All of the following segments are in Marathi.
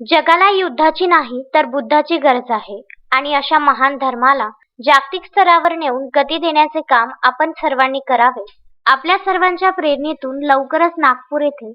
जगाला युद्धाची नाही तर बुद्धाची गरज आहे. आणि अशा महान धर्माला जागतिक स्तरावर नेऊन गती देण्याचे काम आपण सर्वांनी करावे. आपल्या सर्वांच्या प्रेरणेतून लवकरच नागपूर येथे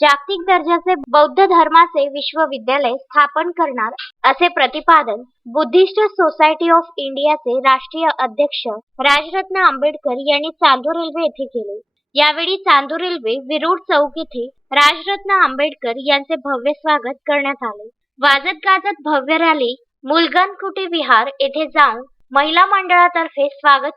जागतिक दर्जाचे बौद्ध धर्माचे विश्वविद्यालय स्थापन करणार असे प्रतिपादन बुद्धिस्ट सोसायटी ऑफ इंडियाचे राष्ट्रीय अध्यक्ष राजरत्न आंबेडकर यांनी चांदूर रेल्वे येथे केले. यावेळी चांदूर रेल्वे विरुड चौक येथे राजरत्न आंबेडकर यांचे भव्य स्वागत करण्यात आले. वाजत गाजत भव्य रॅली मुलगन कुटी विहार येथे जाऊन महिला मंडळातर्फे स्वागत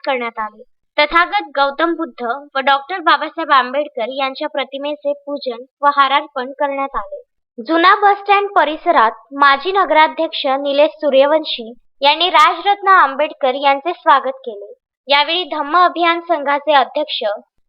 करण्यात आले. तथागत गौतम बुद्ध व डॉक्टर बाबासाहेब आंबेडकर यांच्या प्रतिमेचे पूजन व हारार्पण करण्यात आले. जुना बस स्टँड परिसरात माजी नगराध्यक्ष निलेश सूर्यवंशी यांनी राजरत्न आंबेडकर यांचे स्वागत केले. यावेळी धम्म अभियान संघाचे अध्यक्ष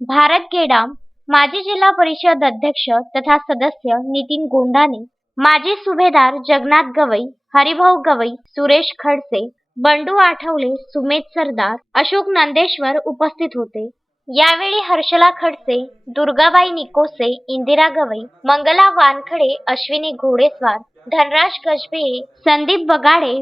भारत गेडाम माजी जिल्हा परिषद अध्यक्ष तथा सदस्य नितीन गोंडाने माजी सुभेदार जगन्नाथ गवई हरिभाऊ गवई सुरेश खडसे बंडू आठवले सुमेध सरदार अशोक नंदेश्वर उपस्थित होते. यावेळी हर्षला खडसे दुर्गाबाई निकोसे इंदिरा गवई मंगला वानखडे अश्विनी घोडेस्वार धनराज गजबे संदीप बगाडे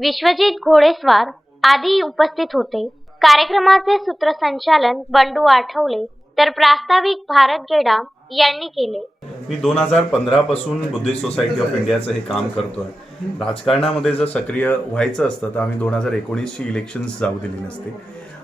विश्वजित घोडेस्वार आदी उपस्थित होते. कार्यक्रमाचे सूत्रसंचालन बंडू आठवले तर प्रास्ताविक भारत गेडाम यांनी केले. मी दोन हजार पंधरा पासून बुद्धिस्ट सोसायटी ऑफ इंडियाचं हे काम करतोय. राजकारणामध्ये जर सक्रिय व्हायचं असतं तर आम्ही दोन हजार एकोणीसची इलेक्शन्स जाऊ दिली नसते.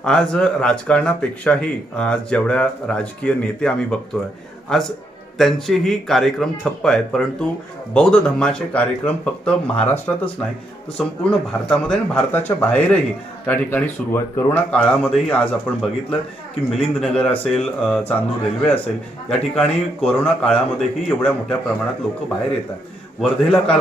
आज राजकारणापेक्षाही आज जेवढ्या राजकीय नेते आम्ही बघतोय आज त्यांचेही कार्यक्रम ठप्प आहेत परंतु बौद्ध धम्माचे कार्यक्रम फक्त महाराष्ट्रातच नाही तर संपूर्ण भारतामध्ये आणि भारताच्या बाहेरही त्या ठिकाणी सुरू आहेत करोना काळामध्येही आज आपण बघितलं की मिलिंदनगर असेल चांदूर रेल्वे असेल या ठिकाणी कोरोना काळामध्येही एवढ्या मोठ्या प्रमाणात लोक बाहेर येतात. वर्धेला काल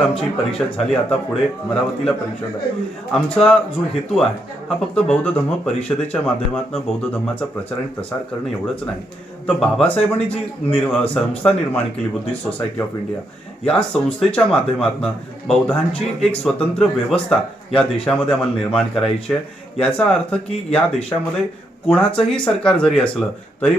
आमची परिषद झाली. आता पुढे अमरावतीला परिषद आहे. आमचा जो हेतू आहे हा फक्त बौद्ध धम्म परिषदेच्या माध्यमातून बौद्ध धम्माचा प्रचार आणि प्रसार करणं एवढंच नाही. तर बाबासाहेबांनी जी निर् संस्था निर्माण केली बुद्धिस्ट सोसायटी ऑफ इंडिया या संस्थेच्या माध्यमातून बौद्धांची एक स्वतंत्र व्यवस्था या देशामध्ये आम्हाला निर्माण करायची आहे. याचा अर्थ की या देशामध्ये कुणाचंही सरकार जरी असलं तरी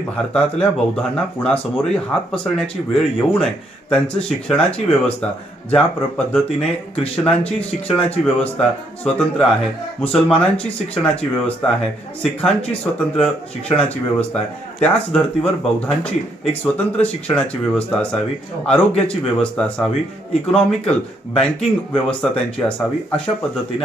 भारतातल्या बौद्धांना कुणासमोरही हात पसरण्याची वेळ येऊ नये. त्यांचं शिक्षणाची व्यवस्था ज्या प्र पद्धतीने ख्रिश्चनांची शिक्षणाची व्यवस्था स्वतंत्र आहे मुसलमानांची शिक्षणाची व्यवस्था आहे सिखांची स्वतंत्र शिक्षणाची व्यवस्था आहे त्याच धर्तीवर बौद्धांची एक स्वतंत्र शिक्षणाची व्यवस्था असावी आरोग्याची व्यवस्था असावी इकॉनॉमिकल बँकिंग व्यवस्था त्यांची असावी अशा पद्धतीने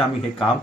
आम्ही हे काम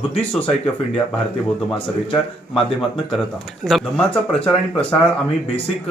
बुद्धिस्ट सोसायटी ऑफ इंडिया भारतीय बौद्ध महासभेच्या माध्यमातून करत आहोत. धम्माचा प्रचार आणि प्रसार आम्ही बेसिक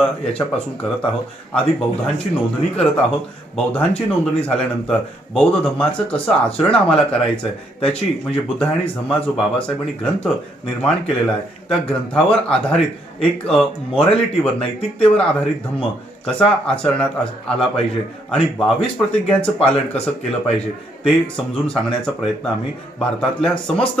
याच्यापासून करत आहोत. आधी बौद्धांची नोंदणी करत आहोत. बौद्धांची नोंदणी झाल्यानंतर बौद्ध धम्माचं कसं आचरण आम्हाला करायचं आहे त्याची म्हणजे बुद्ध आणि धम्मा जो बाबासाहेबांनी ग्रंथ निर्माण केलेला आहे त्या ग्रंथावर आधारित एक मॉरॅलिटीवर नैतिकतेवर आधारित धम्म कसा आचरणात आ- आला पाहिजे? आणि बावीस प्रतिज्ञांचं पालन कसं केलं पाहिजे? ते समजून सांगण्याचा प्रयत्न आम्ही भारतातल्या समस्त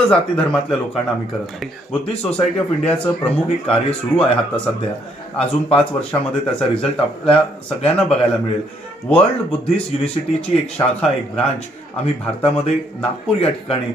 जाती धर्मातल्या लोकांना आम्ही करत आहोत बुद्धिस्ट सोसायटी ऑफ इंडियाचं प्रमुख एक कार्य सुरू आहे आता सध्या. अजून पाच वर्षामध्ये त्याचा रिझल्ट आपल्या सगळ्यांना बघायला मिळेल. वर्ल्ड बुद्धिस्ट युनिव्हर्सिटीची एक शाखा एक ब्रांच आम्ही भारतामध्ये नागपूर या ठिकाणी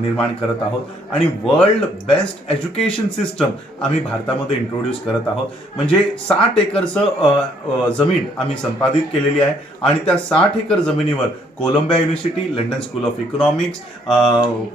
निर्माण करत आहोत. आणि वर्ल्ड बेस्ट एज्युकेशन सिस्टम आम्ही भारतामध्ये इंट्रोड्यूस करत आहोत. म्हणजे साठ एकरचं जमीन आम्ही संपादित केलेली आहे. आणि त्या साठ एकर जमिनीवर Columbia university London school of economics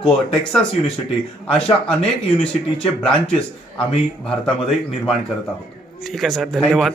को टेक्सास युनिव्हर्सिटी अशा अनेक युनिव्हर्सिटीचे ब्रांचेस आम्ही भारतामध्ये निर्माण करत आहोत. ठीक आहे सर. धन्यवाद.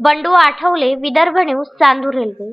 Bandu Athawale Vidarbha news Chandur railway.